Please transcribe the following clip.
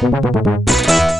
you